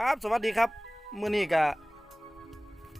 ครับสวัสดีครับมื้อนี้ก็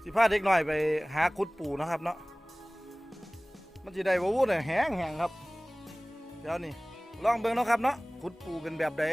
สิพาเด็กน้อยไปหาขุดปูนะครับเนาะมันสิได้บ่วู้เนี่ยแห้งแห้งครับเดี๋ยวนี้ลองเบิ่งเนาะครับเนาะขุดปูเป็นแบบใด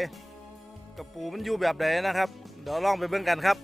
กับปูมันอยู่แบบใดนะครับเดี๋ยวลองไปเบิ่งกันครับ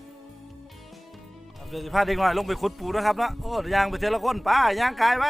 ครับเดี๋ยวสิพาเด็กน้อยลงไปขุดปูนะครับเนาะโอ้ย่างไปเทละคนป้าย่างกายไป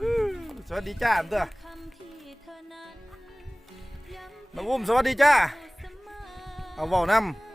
อื้อสวัสดีจ้าเด้อน้องอุ้มสวัสดีจ้าเอาเว้านำ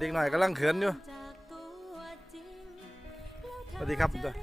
เด็กหน่อยกำลังเขินอยู่สวัสดีครับเด้อ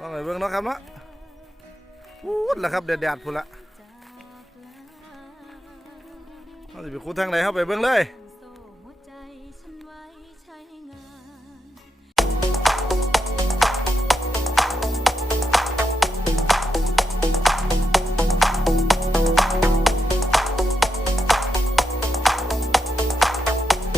ลองไปเบิ่งเนาะครับเนาะพูดละครับแดดๆพูดละเราจะไปคูดทางไหนเข้าไปเบิ่งเลย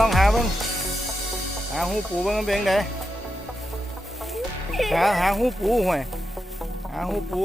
ลองหาบ้าเบิ่งหาหูปูเบิ่งเป็นไงหาหาหูปูห่วยหาหูปู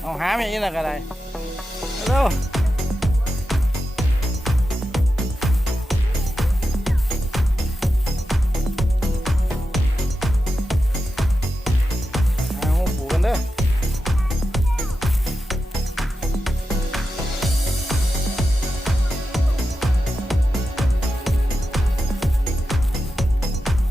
เอาหาไม่ยินอะไรเร็ว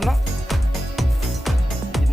าะครับเนาะกิน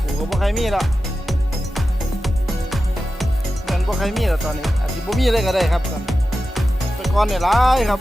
โอ้ก็บ่ใครมีละเงินบ่ใครมีละตอนนี้อาจสิบ่มีเลยก็ได้ครับตอนแต่ก่อนเนี่ยร้ายครับ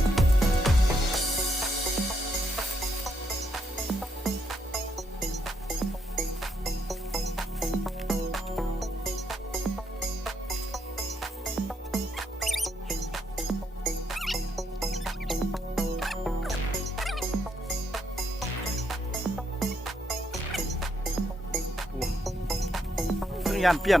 ยานเปลี่ยน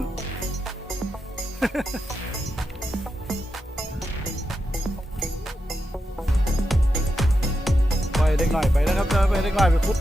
ไปเด็กหน่อยไปนะครับจะไปเด็กหน่อยไปพุด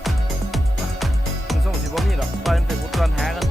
มันส่งสิบ่มีหรอกปล่อยมันไปพุดก่อนหากัน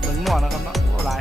เหมือนมั่อนะครับเนาะโอ้หลาย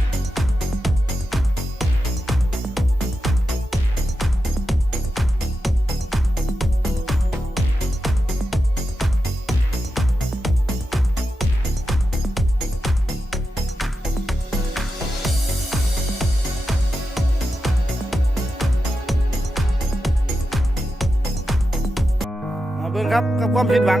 เบิ่งครับกับความผิดหวัง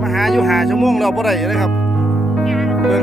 มาหาอยู่หาชั่วโมงแล้วบ่ได้เลยครับเบิ่ง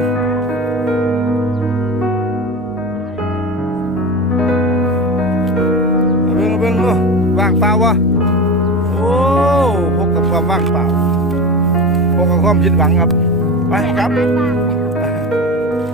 เอาเบิ่งเอาเบิ่งโอ้ว่างเปล่าวะโอ้พบกับความว่างเปล่าพบกับความผิดหวังครับไปครับ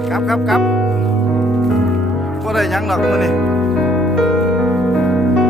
ครับครับครับบ่ได้ยังหรอกมื้อนี้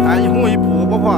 หาอีหูอีปูบ่พอ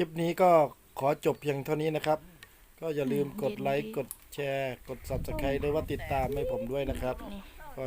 ลิปนี้ก็ขอจบเพียงเท่านี้นะครับ ก็อย่าลืมกดไลค์กดแชร์ กด Subscribe หรือว่าติดตามให้ผมด้วยนะครับ ก็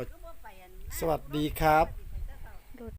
สวัสดีครับ